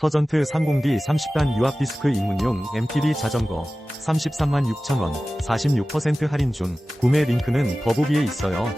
서전트 30D 30단 유압 디스크 입문용 MTD 자전거 33만 6천원 46% 할인 중 구매 링크는 더보기에 있어요.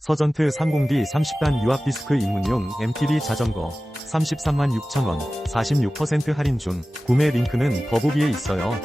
서전트 30D 30단 유압 디스크 입문용 MTD 자전거 33만 6천원 46% 할인 중 구매 링크는 더보기에 있어요.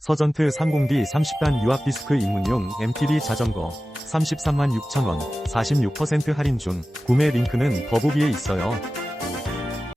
서전트 30D 30단 유압 디스크 입문용 MTD 자전거 33만 6천원 46% 할인 중 구매 링크는 더보기에 있어요.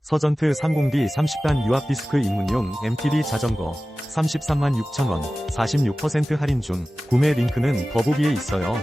서전트 30D 30단 유압 디스크 입문용 MTD 자전거 33만 6천원 46% 할인 중 구매 링크는 더보기에 있어요.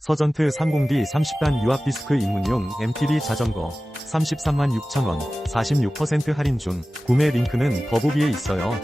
서전트 30D 30단 유압 디스크 입문용 MTD 자전거 33만 6천원 46% 할인 중 구매 링크는 더보기에 있어요.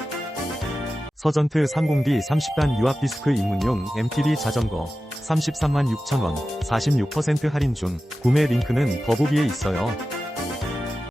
서전트 30D 30단 유압 디스크 입문용 MTD 자전거 33만 6천원 46% 할인 중 구매 링크는 더보기에 있어요.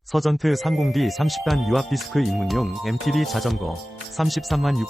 서전트 30D 30단 유압 디스크 입문용 MTD 자전거 33만 6